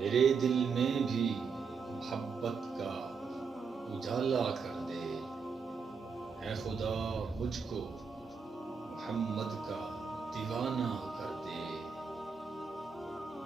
मेरे दिल में भी मोहब्बत का उजाला कर दे। है खुदा मुझको मोहम्मद का दीवाना कर दे।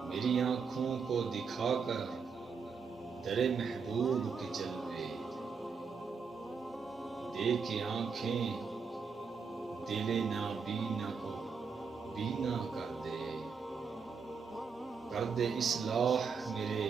मेरी आँखों को दिखाकर दरे महबूब के जलवे। दे के आँखें दिले ना बीना को बीना कर दे। कर दे इसलाह मेरे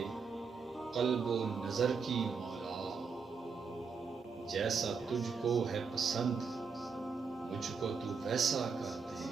कल्बो नज़र की मौला। जैसा तुझको है पसंद, मुझको तू वैसा कर दे।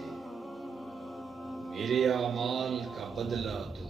मेरे आमाल का बदला तो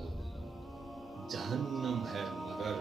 जहन्नम है मगर।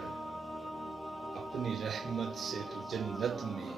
अपनी रहमत से तू जन्नत में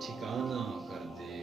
ठिकाना कर दे।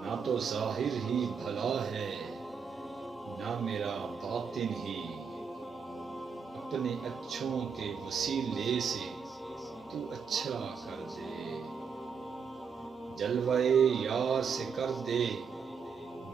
ना तो ज़ाहिर ही भला है ना मेरा बातिन ही। अपने अच्छों के वसीले से तू अच्छा कर दे। जलवाए यार से कर दे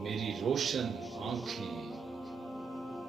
मेरी रोशन आँखें।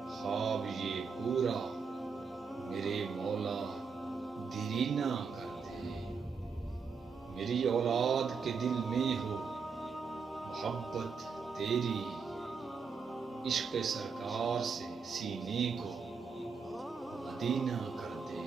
ख्वाब ये पूरा मेरे मौला दीरीना कर दे। मेरी औलाद के दिल में हो मोहब्बत तेरी। इश्क सरकार से सीने को मदीना कर दे।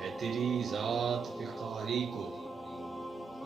है तेरी ज़ात फिकारी को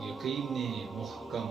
यकीन मुहकम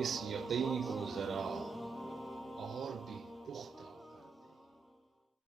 इस यकीन को ज़रा